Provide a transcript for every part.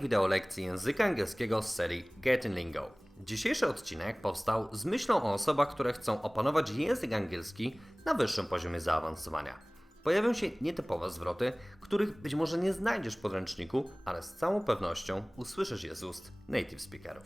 wideolekcji języka angielskiego z serii Getting Lingo. Dzisiejszy odcinek powstał z myślą o osobach, które chcą opanować język angielski na wyższym poziomie zaawansowania. Pojawią się nietypowe zwroty, których być może nie znajdziesz w podręczniku, ale z całą pewnością usłyszysz je z ust native speakerów.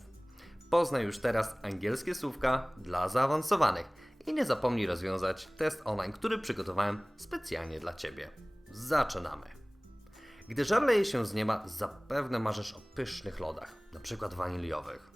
Poznaj już teraz angielskie słówka dla zaawansowanych i nie zapomnij rozwiązać test online, który przygotowałem specjalnie dla Ciebie. Zaczynamy! Gdy żar leje się z nieba, zapewne marzysz o pysznych lodach, przykład waniliowych.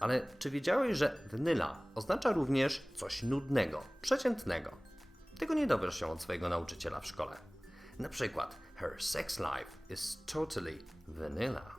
Ale czy wiedziałeś, że wanyla oznacza również coś nudnego, przeciętnego? Tego nie dowiesz się od swojego nauczyciela w szkole. Na przykład, her sex life is totally vanilla.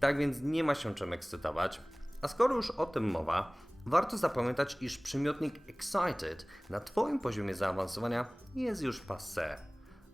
Tak więc nie ma się czym ekscytować, a skoro już o tym mowa, warto zapamiętać, iż przymiotnik excited na Twoim poziomie zaawansowania jest już passé.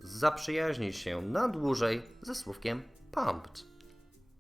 Zaprzyjaźnij się na dłużej ze słówkiem pumped.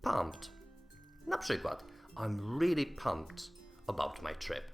Pumped. Na przykład, I'm really pumped about my trip.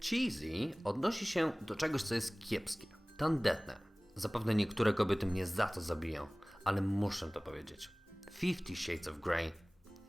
Cheesy odnosi się do czegoś, co jest kiepskie, tandetne. Zapewne niektóre kobiety mnie za to zabiją, ale muszę to powiedzieć. Fifty Shades of Grey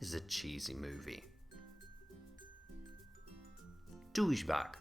is a cheesy movie. Douchebag.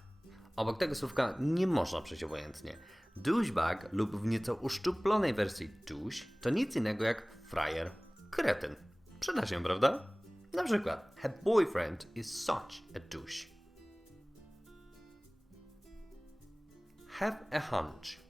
Obok tego słówka nie można przejść obojętnie. Douchebag lub w nieco uszczuplonej wersji douche to nic innego jak frajer, kretyn. Przyda się, prawda? Na przykład, her boyfriend is such a douche. Have a hunch,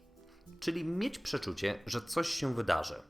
czyli mieć przeczucie, że coś się wydarzy.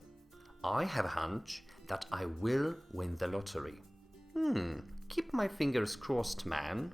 I have a hunch that I will win the lottery. Hmm, keep my fingers crossed, man.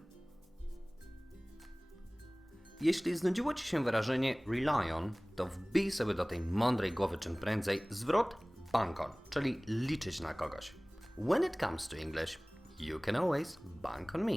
Jeśli znudziło Ci się wyrażenie rely on, to wbij sobie do tej mądrej głowy czym prędzej zwrot bank on, czyli liczyć na kogoś. When it comes to English, you can always bank on me.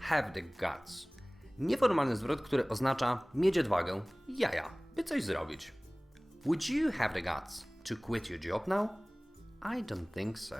Have the guts. Nieformalny zwrot, który oznacza mieć odwagę, jaja, by coś zrobić. Would you have the guts to quit your job now? I don't think so.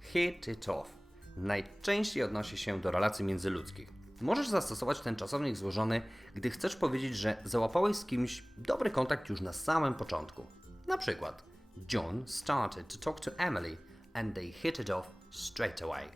Hit it off. Najczęściej odnosi się do relacji międzyludzkich. Możesz zastosować ten czasownik złożony, gdy chcesz powiedzieć, że załapałeś z kimś dobry kontakt już na samym początku. Na przykład, John started to talk to Emily and they hit it off straight away.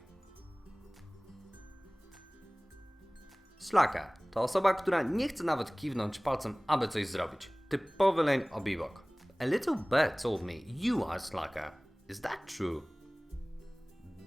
Slacker to osoba, która nie chce nawet kiwnąć palcem, aby coś zrobić. Typowy leń obiwok. A little bird told me you are slacker. Is that true?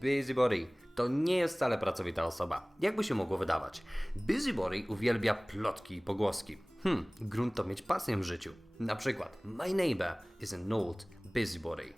Busybody to nie jest wcale pracowita osoba, jakby się mogło wydawać. Busybody uwielbia plotki i pogłoski. Hmm, grunt to mieć pasję w życiu. Na przykład, my neighbor is an old busybody.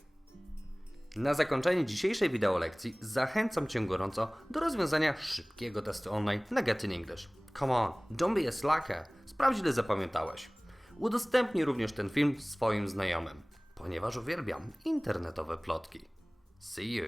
Na zakończenie dzisiejszej wideolekcji zachęcam Cię gorąco do rozwiązania szybkiego testu online na Get in English. Come on, don't be a slacker. Sprawdź ile zapamiętałeś. Udostępnij również ten film swoim znajomym, ponieważ uwielbiam internetowe plotki. See you!